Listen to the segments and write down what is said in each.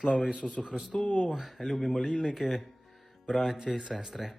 Слава Ісусу Христу, любі молільники, браття і сестри.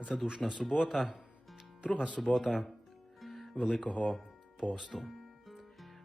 Задушна субота, друга субота Великого посту.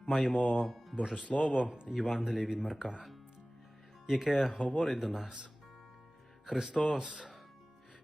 Маємо Боже Слово, Євангеліє від Марка, яке говорить до нас: Христос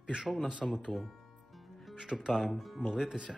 пішов на самоту, щоб там молитися,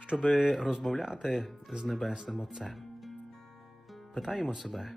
щоб розмовляти з Небесним Отцем. Питаємо себе.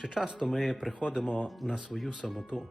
Чи часто ми приходимо на свою самоту?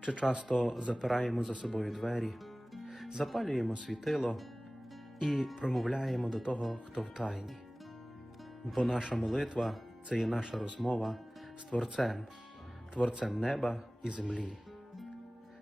Чи часто запираємо за собою двері, запалюємо світило і промовляємо до того, хто в тайні? Бо наша молитва це є наша розмова з Творцем, Творцем неба і землі.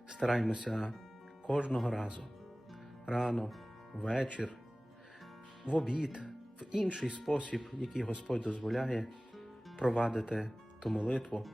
Стараймося кожного разу, рано, вечір, в обід, в інший спосіб, який Господь дозволяє провадити ту молитву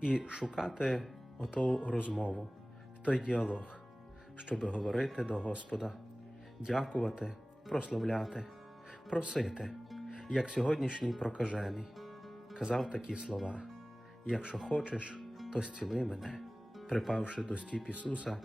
і шукати оту розмову, той діалог, щоби говорити до Господа, дякувати, прославляти, просити, як сьогоднішній прокажений казав такі слова: якщо хочеш, то зціли мене, припавши до стіп Ісуса,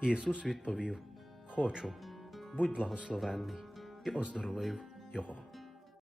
Ісус відповів: Хочу, будь благословенний, і оздоровив його.